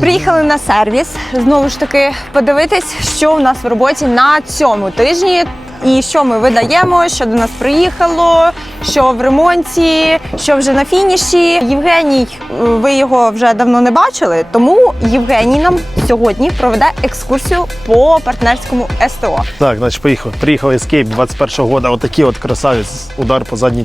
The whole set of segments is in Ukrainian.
Приїхали на сервіс. Знову ж таки, подивитись, що у нас в роботі на цьому тижні. І що ми видаємо, що до нас приїхало, що в ремонті, що вже на фініші. Євгеній, ви його вже давно не бачили, тому Євгеній нам сьогодні проведе екскурсію по партнерському СТО. Так, значить, поїхав. Приїхав Escape 21-го года. Отакий от красавець, удар по задній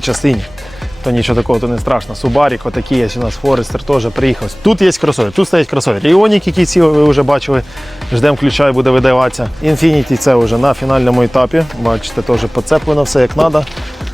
частині. То нічого такого, то не страшно. Субарік, отакий є у нас Форестер теж приїхав. Тут є кросовер, тут стоять кросовер. Іонік, який ці ви вже бачили. Ждемо ключа і буде видаватися. Infinity це вже на фінальному етапі. Бачите, теж поцеплено все як треба.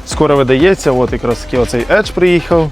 Скоро видається. От якраз такий оцей Edge приїхав.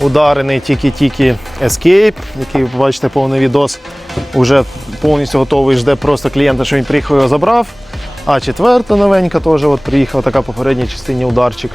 Ударений тільки-тільки Escape, який ви бачите повний відос. Уже повністю готовий, жде просто клієнта, що він приїхав його забрав. А четверта новенька теж от приїхала така по передній частині ударчик.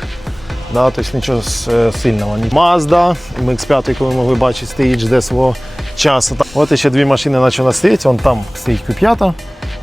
Да, тобто нічого е, сильного. Mazda, MX-5, яку ви могли бачити, стоїть, жде свого часу. От ще дві машини наче нас стоїть. Вон там стоїть Q5.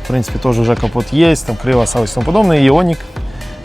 В принципі, теж вже капот є, там крила і тому подобне, Іонік.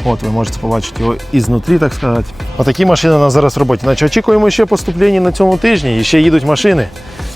От ви можете побачити його ізнутрі, так сказати. Отакі машини у нас зараз в роботі. Значить, очікуємо ще поступлення на цьому тижні. І ще їдуть машини.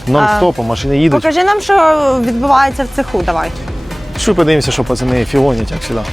Нон-стопом, машини їдуть. Покажи нам, що відбувається в цеху. Давай. Що подивимося, що пацани фіонять, як завжди.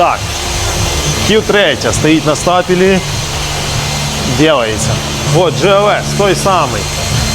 Так, Q3 стоїть на стапелі. Делається. От GLS, той самий.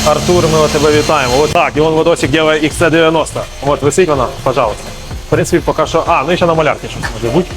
Артур, ми тебе вітаємо. От так, і он водосик делає XC90. От, висить вона, пожалуйста. В принципі, поки що. А, ну і ще на малярці щось може бути.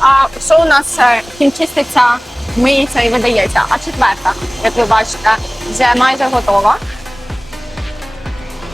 А що у нас е, миється і видається? А четверта, як ви бачите, вже майже готова.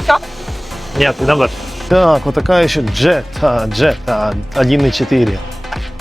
Що? Ні, йдемо далі. Так, вот такая ще Jetta, Jetta 1.4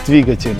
двигатель.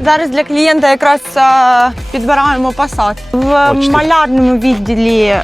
Зараз для клієнта якраз е, підбираємо посад. В Бачите. малярному відділі е,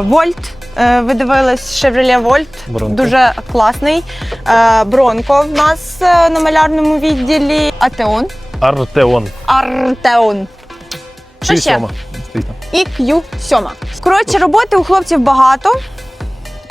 Вольт. е, Ви дивились Chevrolet Volt, Бронко. дуже класний. Е, Бронко в нас е, на малярному відділі. Атеон. Артеон. Артеон. Що ще? стоїть там. І Q7. Коротше, роботи у хлопців багато.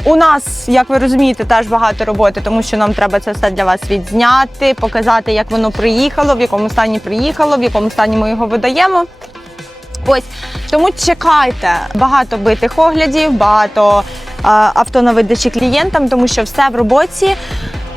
У нас, як ви розумієте, теж багато роботи, тому що нам треба це все для вас відзняти, показати, як воно приїхало, в якому стані приїхало, в якому стані ми його видаємо. Ось тому чекайте багато битих оглядів, багато е, авто на видачі клієнтам, тому що все в роботі.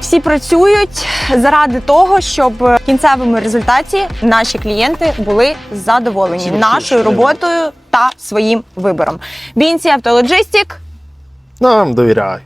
Всі працюють заради того, щоб в кінцевому результаті наші клієнти були задоволені нашою роботою та своїм вибором. Бінці Автологистік Нам довіряй.